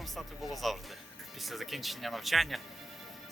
мечтати було завжди. Після закінчення навчання,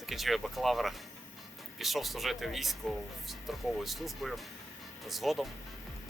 закінчив я бакалавра, пішов служити війську строковою службою. Згодом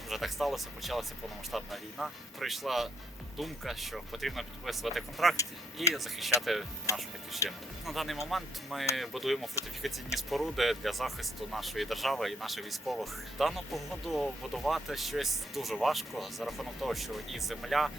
вже так сталося, почалася повномасштабна війна. Прийшла думка, що потрібно підписувати контракт і захищати нашу батьківщину. На даний момент ми будуємо фортифікаційні споруди для захисту нашої держави і наших військових. Дану погоду будувати щось дуже важко за рахунок того, що і земля,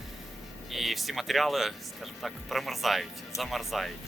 і всі матеріали, скажімо так, примерзають, замерзають.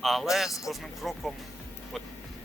Але з кожним кроком по-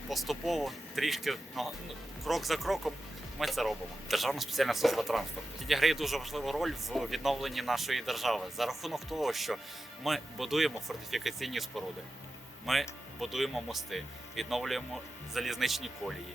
поступово трішки ну, ну, крок за кроком ми це робимо. Державна спеціальна служба транспорту відіграє дуже важливу роль в відновленні нашої держави за рахунок того, що ми будуємо фортифікаційні споруди, ми будуємо мости, відновлюємо залізничні колії.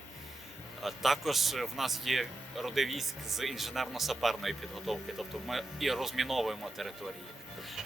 А Також в нас є роди військ з інженерно-саперної підготовки, тобто ми і розміновуємо території.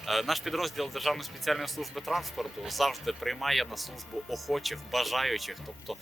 Е, Наш підрозділ Державної спеціальної служби транспорту завжди приймає на службу охочих, бажаючих, тобто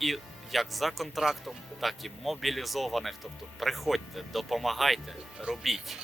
і як за контрактом, так і мобілізованих. Тобто приходьте, допомагайте, робіть.